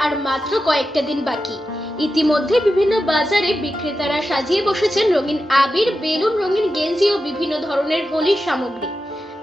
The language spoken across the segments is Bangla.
আর মাত্র কয়েকটা দিন বাকি। ইতিমধ্যে বিভিন্ন বাজারে বিক্রেতারা সাজিয়ে বসেছেন রঙিন আবির, বেলুন রঙিন গেঞ্জি ও বিভিন্ন ধরনের হোলির সামগ্রী।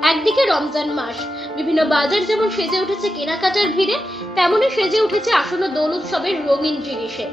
একদিকে রমজান মাস, বিভিন্ন বাজার যেমন সেজে উঠেছে কেনাকাটার ভিড়ে তেমনই সেজে উঠেছে আসন্ন দোল উৎসবের রঙিন জিনিসে।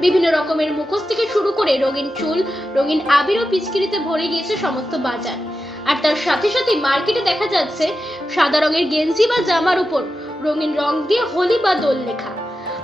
বিভিন্ন রকমের মুখোশ থেকে শুরু করে রঙিন চুল, রঙিন আবির ও পিচকিরিতে ভরে গিয়েছে সমস্ত বাজার। আর তার সাথে সাথে মার্কেটে দেখা যাচ্ছে সাদা রঙের গেঞ্জি বা জামার উপর রঙিন রং দিয়ে হোলি বা দোল লেখা।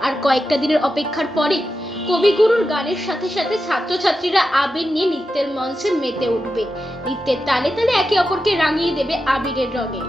আর কয়েকটা দিনের অপেক্ষার পরে কবিগুরুর গানের সাথে সাথে ছাত্রছাত্রীরা আবির নিয়ে নৃত্যের মঞ্চে মেতে উঠবে। নৃত্যের তালে তালে একে অপরকে রাঙিয়ে দেবে আবিরের রঙে।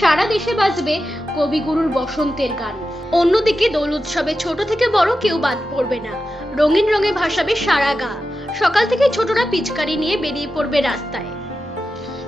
সারা দেশে বাজবে কবিগুরুর বসন্তের গান। অন্যদিকে দোল উৎসবে ছোট থেকে বড় কেউ বাদ পড়বে না। রঙিন রঙে ভাসাবে সারা গা। সকাল থেকে ছোটরা পিচকারি নিয়ে বেরিয়ে পড়বে রাস্তায়।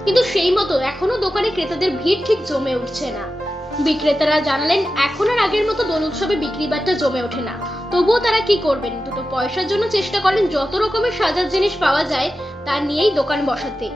কিন্তু সেই মতো এখনও দোকানে ক্রেতাদের ভিড় ঠিক জমে উঠছে না। বিক্রেতারা জানালেন, এখন আর আগের মতো দোল উৎসবে বিক্রি বাট্টা জমে ওঠে না। তবুও তারা কি করবেন? দুটো পয়সার জন্য চেষ্টা করেন, যত রকমের সাজার জিনিস পাওয়া যায়, তা নিয়েই দোকান বসাতে।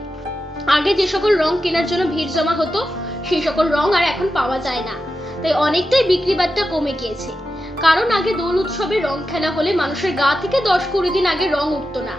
আগে যে সকল রং কেনার জন্য ভিড় জমা হতো, সেই সকল রং আর এখন পাওয়া যায় না। তাই অনেকটাই বিক্রি বাট্টা কমে গিয়েছে। কারণ আগে দোল উৎসবে রং খেলা হলে মানুষের গা থেকে দশ কুড়ি দিন আগে রং উঠতো না।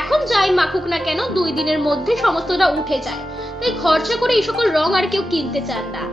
এখন যাই মাখুক না কেন, দুই দিনের মধ্যে সমস্তটা উঠে যায়। তাই খরচা করে এই সকল রং আর কেউ কিনতে চান না।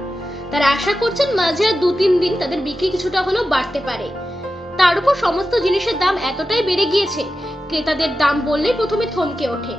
তারা আশা করছেন মাঝে আর দু তিন দিন তাদের বিক্রি কিছুটা হলেও বাড়তে পারে। তার উপর সমস্ত জিনিসের দাম এতটাই বেড়ে গিয়েছে, ক্রেতাদের দাম বললেই প্রথমে থমকে ওঠে।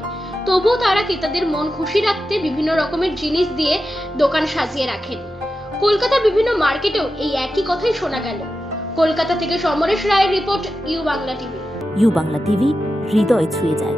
তবুও তারা ক্রেতাদের মন খুশি রাখতে বিভিন্ন রকমের জিনিস দিয়ে দোকান সাজিয়ে রাখেন। কলকাতার বিভিন্ন মার্কেটেও এই একই কথাই শোনা গেল। কলকাতা থেকে সমরেশ রায়ের report, U Bangla TV. U Bangla TV, হৃদয় ছুঁয়ে যায়।